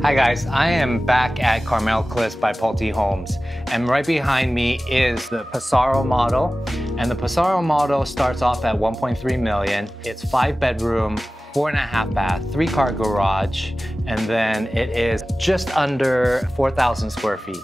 Hi guys, I am back at Carmel Cliffs by Pulte Homes and right behind me is the Pesaro model and the Pesaro model starts off at 1.3 million. It's five bedroom, four and a half bath, three car garage, and then it is just under 4,000 square feet.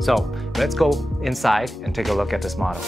So let's go inside and take a look at this model.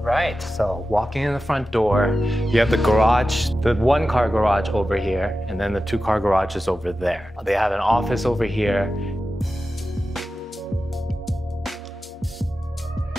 Right, so walking in the front door, you have the garage, the one car garage over here, and then the two car garages over there. They have an office over here.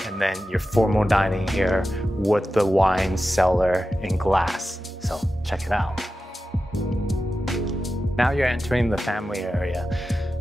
And then your formal dining here with the wine cellar in glass. So check it out. Now you're entering the family area.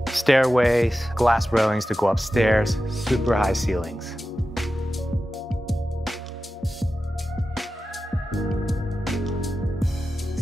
Stairways, glass railings to go upstairs, super high ceilings.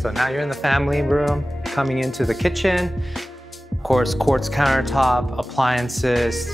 So now you're in the family room, coming into the kitchen. Of course, quartz countertop, appliances.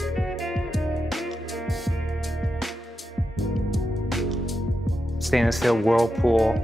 Stainless steel whirlpool,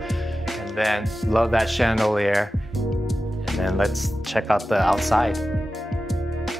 and then love that chandelier. And then let's check out the outside.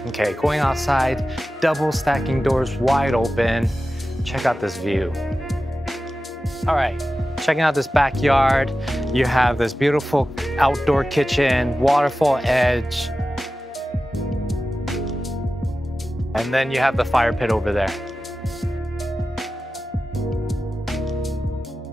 Okay, going outside, double stacking doors wide open. Check out this view. All right, checking out this backyard. You have this beautiful outdoor kitchen, waterfall edge. And then you have the fire pit over there.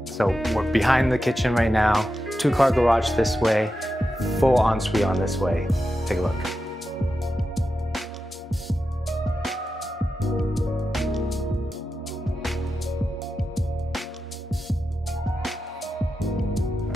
So we're behind the kitchen right now, two car garage this way, full ensuite on this way. Take a look.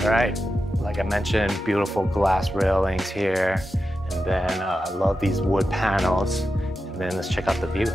All right, like I mentioned, beautiful glass railings here. And then uh, I love these wood panels. And then let's check out the view.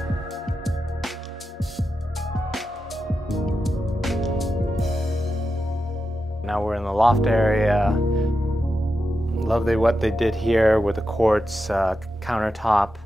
Now we're in the loft area. Love what they did here with the quartz uh, countertop.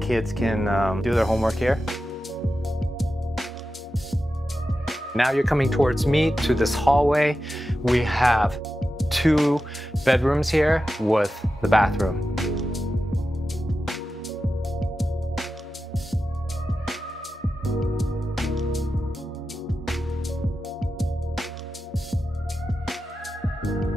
Kids can um, do their homework here. Now you're coming towards me to this hallway. We have two bedrooms here with the bathroom.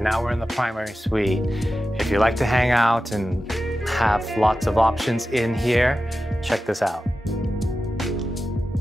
Now we're in the primary suite. If you like to hang out and have lots of options in here, check this out.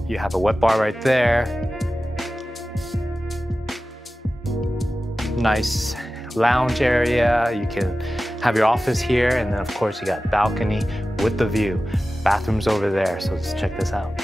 You have a wet bar right there. Nice lounge area. You can have your office here. And then of course you got balcony with the view. Bathrooms over there. So let's check this out.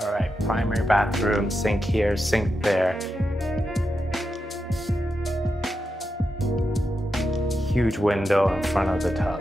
All right, primary bathroom, sink here, sink there. Huge window in front of the tub.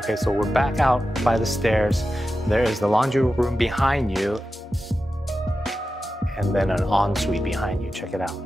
Okay, so we're back out by the stairs. There is the laundry room behind you and then an ensuite behind you. Check it out.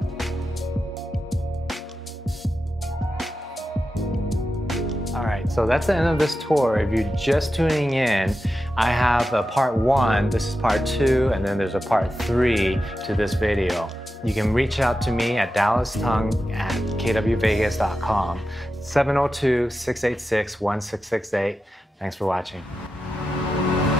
All right, so that's the end of this tour. If you're just tuning in, I have a part one, this is part two, and then there's a part three to this video. You can reach out to me at dallastung at kwvegas.com, 702-686-1668. Thanks for watching.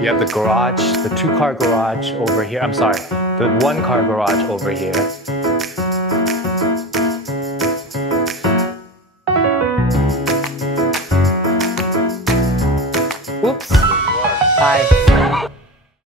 You have the garage, the two car garage over here. I'm sorry, the one car garage over here.